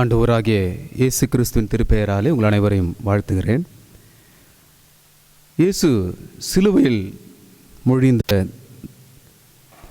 ஆண்டவராகிய இயேசு கிறிஸ்துவின் திருப்பெயராலே உங்கள் அனைவரையும் வாழ்த்துகிறேன். இயேசு சிலுவையில் மொழிந்த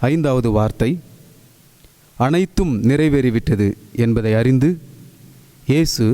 ஐந்தாவது வார்த்தை அனைத்தும் நிறைவேறிவிட்டது என்பதை அறிந்து இயேசு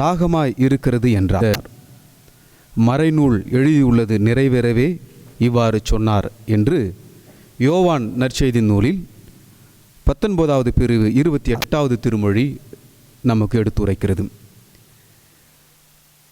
தாகமாய் இருக்கிறது என்றார். மறைநூல் எழுதியுள்ளது நிறைவேறவே இவ்வாறு சொன்னார் என்று யோவான் நற்செய்தி நூலில் பத்தொன்பதாவது பிரிவு இருபத்தி எட்டாவது திருமொழி நமக்கு எடுத்துரைக்கிறது.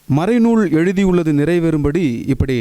மறைநூல் எழுதியுள்ளது நிறைவேறும்படி இப்படி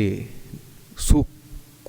சு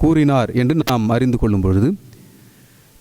கூறினார் என்று நாம் அறிந்து கொள்ளும் பொழுது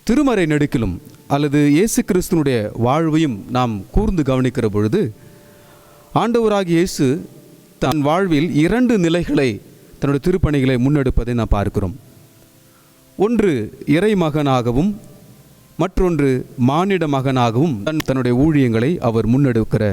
திருமறை நெடுக்கிலும் அல்லது இயேசு கிறிஸ்துனுடைய வாழ்வையும் நாம் கூர்ந்து கவனிக்கிற பொழுது ஆண்டவராகிய இயேசு தன் வாழ்வில் இரண்டு நிலைகளை தன்னுடைய திருப்பணிகளை முன்னெடுப்பதை நாம் பார்க்கிறோம். ஒன்று இறைமகனாகவும் மற்றொன்று மானிட மகனாகவும் தன் தன்னுடைய ஊழியங்களை அவர் முன்னெடுக்கிற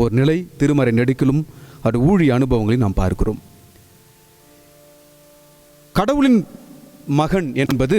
ஒரு நிலை திருமறை நெடுக்கிலும் அது ஊழிய அனுபவங்களை நாம் பார்க்கிறோம். கடவுளின் மகன் என்பது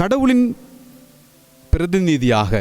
கடவுளின் பிரதிநிதியாக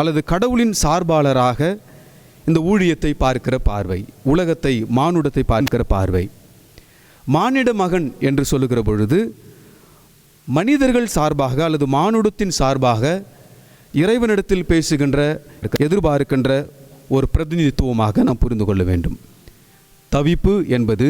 அல்லது கடவுளின் சார்பாளராக இந்த ஊழியத்தை பார்க்கிற பார்வை உலகத்தை மானுடத்தை பார்க்கிற பார்வை. மானிட மகன் என்று சொல்லுகிற பொழுது மனிதர்கள் சார்பாக அல்லது மானுடத்தின் சார்பாக இறைவனிடத்தில் பேசுகின்ற எதிர்பார்க்கின்ற ஒரு பிரதிநிதித்துவமாக நாம் புரிந்து கொள்ள வேண்டும். தவிப்பு என்பது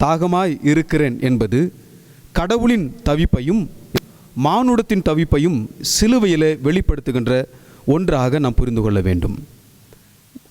தாகமாய் இருக்கிறேன் என்பது கடவுளின் தவிப்பையும் மானுடத்தின் தவிப்பையும் சிலுவையிலே வெளிப்படுத்துகின்ற ஒன்றாக நாம் புரிந்து கொள்ள வேண்டும்.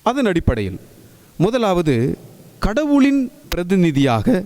அதன் அடிப்படையில் முதலாவது கடவுளின் பிரதிநிதியாக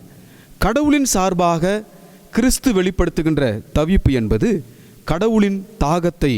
கடவுளின் சார்பாக கிறிஸ்து வெளிப்படுத்துகின்ற தவிப்பு என்பது கடவுளின் தாகத்தை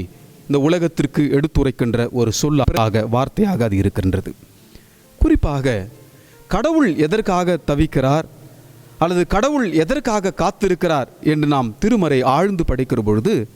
இந்த உலகத்திற்கு எடுத்துரைக்கின்ற ஒரு சொல்லாக வார்த்தையாக அது இருக்கின்றது. குறிப்பாக கடவுள் எதற்காக தவிக்கிறார்? அல்லது கடவுள் எதற்காக காத்திருக்கிறார்? என்று நாம் திருமறை ஆழ்ந்து படிக்கிற பொழுது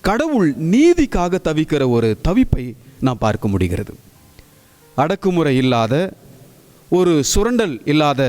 கடவுள் நீதிக்காக தவிக்கிற ஒரு தவிப்பை நாம் பார்க்க முடிகிறது. அடக்குமுறை இல்லாத ஒரு சுரண்டல் இல்லாத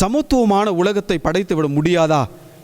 சமத்துவமான உலகத்தை படைத்துவிட முடியாதா?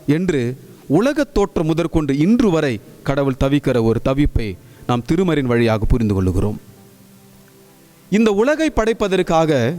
என்று உலகத் தோற்றம் முதற்கொண்டு இன்று வரை கடவுள் தவிக்கிற ஒரு தவிப்பை நாம் திருமறின் வழியாக புரிந்து கொள்ளுகிறோம். இந்த உலகை படைப்பதற்காக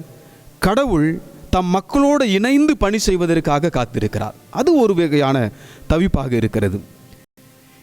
கடவுள் தம் மக்களோடு இணைந்து பணி செய்வதற்காக காத்திருக்கிறார். அது ஒரு வகையான தவிப்பாக இருக்கிறது.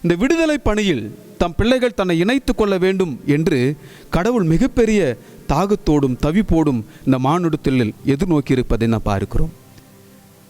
இந்த விடுதலை பணியில் தம் பிள்ளைகள் தன்னை இணைத்து கொள்ள வேண்டும் என்று கடவுள் மிகப்பெரிய தாகத்தோடும் தவிப்போடும் இந்த மானுடத்தில் எதிர்நோக்கி இருப்பதை நாம் பார்க்கிறோம்.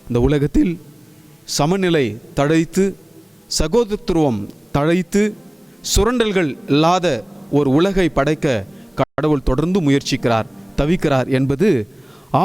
இந்த உலகத்தில் சமநிலை தழைத்து சகோதரத்துவம் தழைத்து சுரண்டல்கள் இல்லாத ஒரு உலகை படைக்க கடவுள் தொடர்ந்து முயற்சிக்கிறார் தவிக்கிறார் என்பது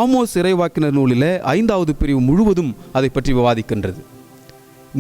ஆமோஸ் இறைவாக்கினர் நூலில் ஐந்தாவது பிரிவு முழுவதும் அதை பற்றி விவாதிக்கின்றது.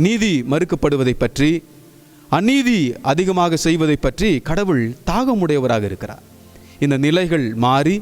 நீதி மறுக்கப்படுவதை பற்றி அநீதி அதிகமாக செய்வதை பற்றி கடவுள் தாகமுடையவராக இருக்கிறார். இந்த நிலைகள் மாறி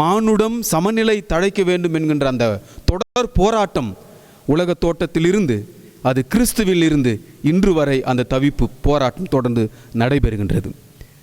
மானுடம் சமநிலை தழைக்க வேண்டும் என்கின்ற அந்த தொடர் போராட்டம் உலக தோட்டத்திலிருந்து அது கிறிஸ்துவில் இருந்து இன்று வரை அந்த தவிப்பு போராட்டம் தொடர்ந்து நடைபெறுகின்றது.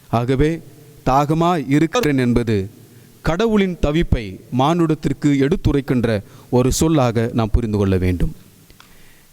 ஆகவே தாகமா இருக்கிறேன் என்பது கடவுளின் தவிப்பை மானுடத்திற்கு எடுத்துரைக்கின்ற ஒரு சொல்லாக நாம் புரிந்து கொள்ள வேண்டும்.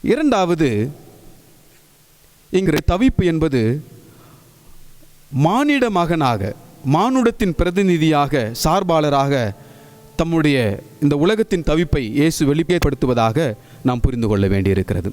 இரண்டாவது இங்கிற தவிப்பு என்பது மானிட மகனாக மானுடத்தின் பிரதிநிதியாக சார்பாளராக தம்முடைய இந்த உலகத்தின் தவிப்பை இயேசு வெளிப்படுத்துவதாக நாம் புரிந்து கொள்ள வேண்டியிருக்கிறது.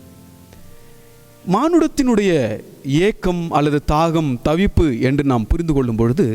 மானுடத்தினுடைய ஏக்கம் அல்லது தாகம் தவிப்பு என்று நாம் புரிந்து கொள்ளும் பொழுது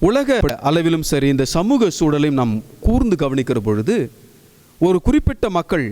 உலக அளவிலும் சரி இந்த சமூக சூழலையும் நாம் கூர்ந்து கவனிக்கிற பொழுது ஒரு குறிப்பிட்ட மக்கள்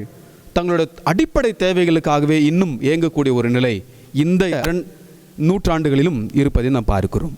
தங்களோட அடிப்படை தேவைகளுக்காகவே இன்னும் இயங்கக்கூடிய ஒரு நிலை இந்த நூற்றாண்டுகளிலும் இருப்பதை நாம் பார்க்கிறோம்.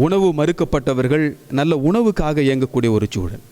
உணவு மறுக்கப்பட்டவர்கள் நல்ல உணவுக்காக இயங்கக்கூடிய ஒரு சூழல்.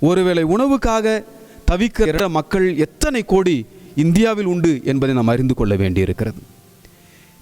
ஒருவேளை உணவுக்காக தவிக்கிற மக்கள் எத்தனை கோடி இந்தியாவில் உண்டு என்பதை நாம் அறிந்து கொள்ள வேண்டியிருக்கிறது.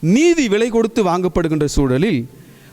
நீதி விலை கொடுத்து வாங்கப்படுகின்ற சூழலில்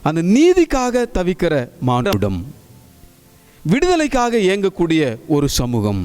அந்த நீதிக்காக தவிக்கிற மாநிலம் விடுதலைக்காக இயங்கக்கூடிய ஒரு சமூகம்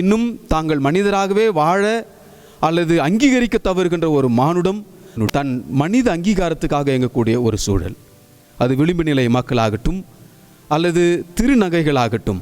இன்னும் தாங்கள் மனிதராகவே வாழ அல்லது அங்கீகரிக்க தவறுகின்ற ஒரு மானுடம் தன் மனித அங்கீகாரத்துக்காக இயங்கக்கூடிய ஒரு சூழல். அது விளிம்பு நிலை மக்களாகட்டும் அல்லது திருநகைகளாகட்டும்.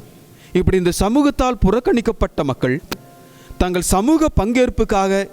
இப்படி இந்த சமூகத்தால் புறக்கணிக்கப்பட்ட மக்கள் தங்கள் சமூக பங்கேற்புக்காக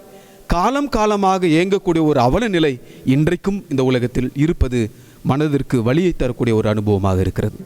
காலம் காலமாக இயங்கக்கூடிய ஒரு அவல நிலை இன்றைக்கும் இந்த உலகத்தில் இருப்பது மனதிற்கு வழியை தரக்கூடிய ஒரு அனுபவமாக இருக்கிறது.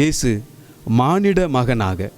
இயேசு மானிட மகனாக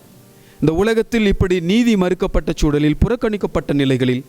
இந்த உலகத்தில் இப்படி நீதி மறுக்கப்பட்ட சூழலில் புறக்கணிக்கப்பட்ட நிலைகளில்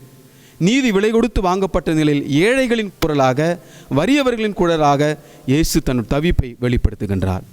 நீதி விலை கொடுத்து வாங்கப்பட்ட நிலையில் ஏழைகளின் குரலாக வறியவர்களின் குரலாக இயேசு தன் தவிப்பை வெளிப்படுத்துகின்றார்.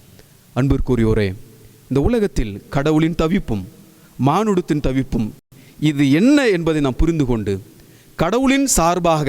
அன்பிற்குரியோரே இந்த உலகத்தில் கடவுளின் தவிப்பும் மானுடத்தின் தவிப்பும் இது என்ன என்பதை நாம் புரிந்து கொண்டு கடவுளின் சார்பாக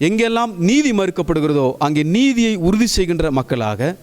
எங்கெல்லாம் நீதி மறுக்கப்படுகிறதோ அங்கே நீதியை உறுதி செய்கின்ற மக்களாக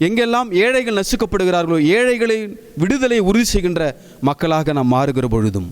எங்கெல்லாம் ஏழைகள் நசுக்கப்படுகிறார்களோ ஏழைகளை விடுதலை உறுதி செய்கின்ற மக்களாக நாம் மாறுகிற பொழுதும்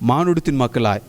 மானுடத்தின் மக்களாய்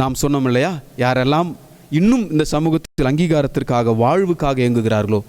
நாம் சொன்னோம் இல்லையா? யாரெல்லாம் இன்னும் இந்த சமூகத்தில் அங்கீகாரத்திற்காக வாழ்வுக்காக இயங்குகிறார்களோ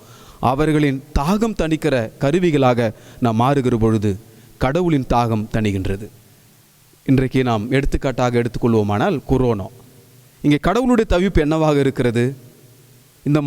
அவர்களின் தாகம் தணிக்கிற கருவிகளாக நாம் மாறுகிற பொழுது கடவுளின் தாகம் தணிகின்றது. இன்றைக்கு நாம் எடுத்துக்காட்டாக எடுத்துக்கொள்வோமானால் கொரோனா. இங்கே கடவுளுடைய தவிப்பு என்னவாக இருக்கிறது? இந்த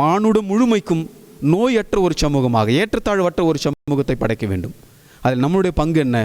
மானுட முழுமைக்கும் நோயற்ற ஒரு சமூகமாக ஏற்றத்தாழ்வற்ற ஒரு சமூகத்தை படைக்க வேண்டும். அதில் நம்மளுடைய பங்கு என்ன?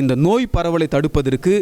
இந்த நோய் பரவலை தடுப்பதற்கு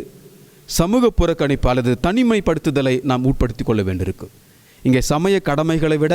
சமூக புறக்கணிப்பு அல்லது தனிமைப்படுத்துதலை நாம் உட்படுத்தி கொள்ள வேண்டியிருக்கு. இங்கே சமய கடமைகளை விட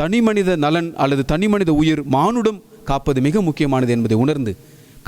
தனிமனித நலன் அல்லது தனிமனித உயிர் மானுடம் காப்பது மிக முக்கியமானது என்பதை உணர்ந்து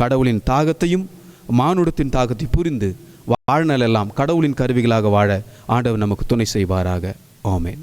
கடவுளின் தாகத்தையும் மானுடத்தின் தாகத்தை புரிந்து வாழ்நாளெல்லாம் கடவுளின் கருவிகளாக வாழ ஆண்டவர் நமக்கு துணை செய்வாராக. ஆமேன்.